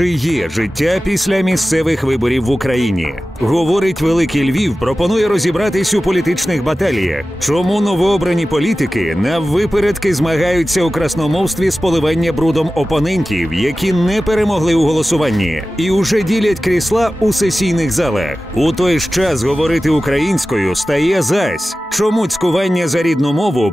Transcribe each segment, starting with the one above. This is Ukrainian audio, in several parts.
Чи є життя після місцевих виборів в Україні? Говорить Великий Львів, пропонує розібратись у політичних баталіях. Чому новообрані політики наввипередки змагаються у красномовстві з поливання брудом опонентів, які не перемогли у голосуванні, і уже ділять крісла у сесійних залах. У той ж час говорити українською стає зась. Чому цькування за рідну мову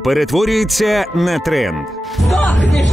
перетворюється на тренд? Здохнеш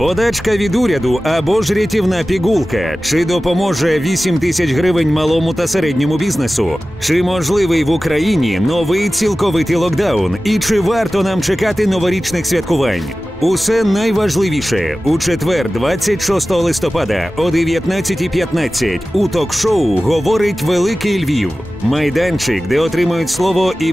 Подачка від уряду або ж рятівна пігулка. Чи допоможе 8 тисяч гривень малому та середньому бізнесу? Чи можливий в Україні новий цілковитий локдаун? І чи варто нам чекати новорічних святкувань? Усе найважливіше у четвер, 26 листопада о 19.15 у ток-шоу говорить Великий Львів. Майданчик, де отримають слово і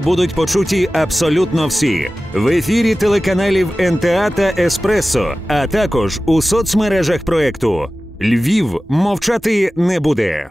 будуть почуті абсолютно всі. В ефірі телеканалів НТА та Еспресо, а також у соцмережах проекту. Львів мовчати не буде.